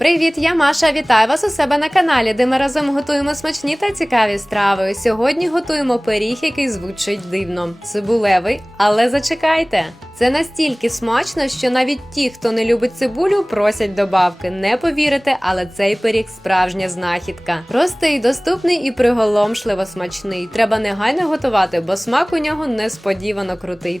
Привіт, я Маша. Вітаю вас у себе на каналі, де ми разом готуємо смачні та цікаві страви. Сьогодні готуємо пиріг, який звучить дивно. Цибулевий, але зачекайте. Це настільки смачно, що навіть ті, хто не любить цибулю, просять добавки. Не повірите, але цей пиріг справжня знахідка. Простий, доступний і приголомшливо смачний. Треба негайно готувати, бо смак у нього несподівано крутий.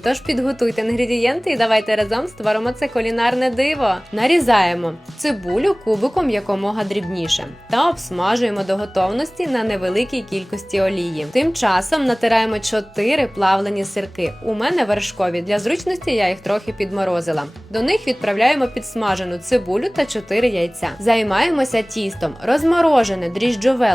Тож підготуйте інгредієнти і давайте разом створимо це кулінарне диво. Нарізаємо цибулю кубиком якомога дрібніше та обсмажуємо до готовності на невеликій кількості олії. Тим часом натираємо 4 плавлені сирки. У мене вершкові для зручності я їх трохи підморозила. До них відправляємо підсмажену цибулю та 4 яйця. Займаємося тістом. Розморожене дріжджове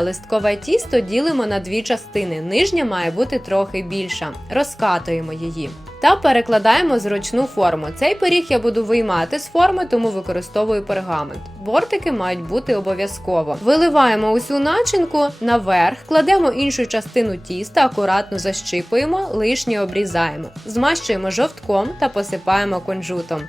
листкове тісто ділимо на дві частини. Нижня має бути трохи більша. Розкатуємо її. Та перекладаємо зручну форму. Цей пиріг я буду виймати з форми, тому використовую пергамент. Бортики мають бути обов'язково. Виливаємо усю начинку наверх, кладемо іншу частину тіста, акуратно защипуємо, лишнє обрізаємо. Змащуємо жовтком та посипаємо кунжутом.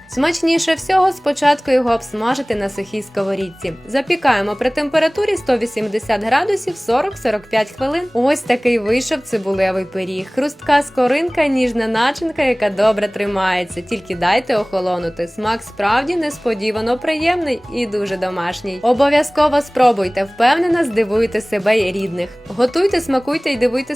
Смачніше всього спочатку його обсмажити на сухій сковорідці. Запікаємо при температурі 180 градусів 40-45 хвилин. Ось такий вийшов цибулевий пиріг. Хрустка скоринка, ніжна начинка, яка добре тримається. Тільки дайте охолонути. Смак справді несподівано приємний і дуже домашній. Обов'язково спробуйте, впевнена, здивуєте себе і рідних. Готуйте, смакуйте і дивуйте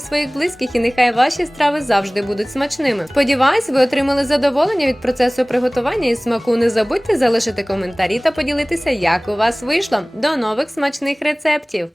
своїх близьких, і нехай ваші страви завжди будуть смачними. Сподіваюсь, ви отримали задоволення від процесу приготування і смаку. Не забудьте залишити коментарі та поділитися, як у вас вийшло. До нових смачних рецептів!